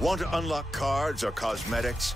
Want to unlock cards or cosmetics?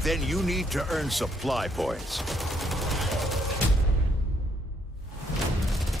Then you need to earn supply points.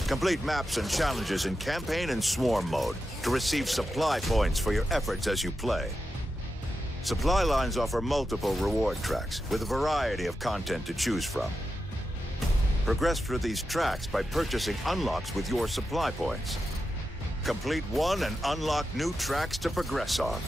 Complete maps and challenges in campaign and swarm mode to receive supply points for your efforts as you play. Supply lines offer multiple reward tracks with a variety of content to choose from. Progress through these tracks by purchasing unlocks with your supply points. Complete one and unlock new tracks to progress on.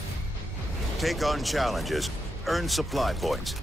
Take on challenges, earn supply points,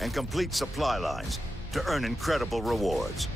and complete supply lines to earn incredible rewards.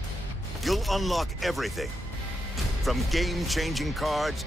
You'll unlock everything, from game-changing cards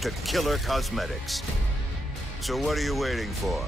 to killer cosmetics. So what are you waiting for?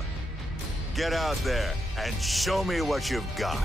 Get out there and show me what you've got.